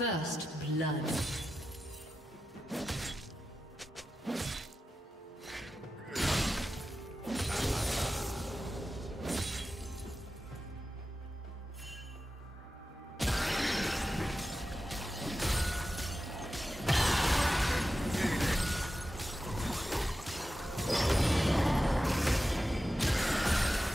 First blood.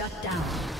Shut down.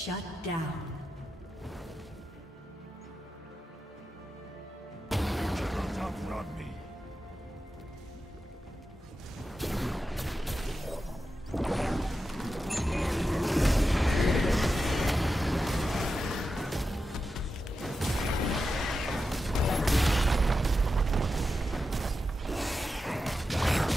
Shut down.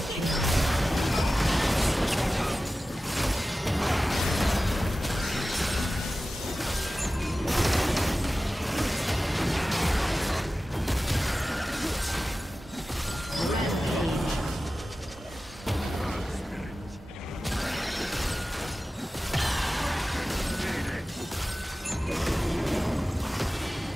Double kill.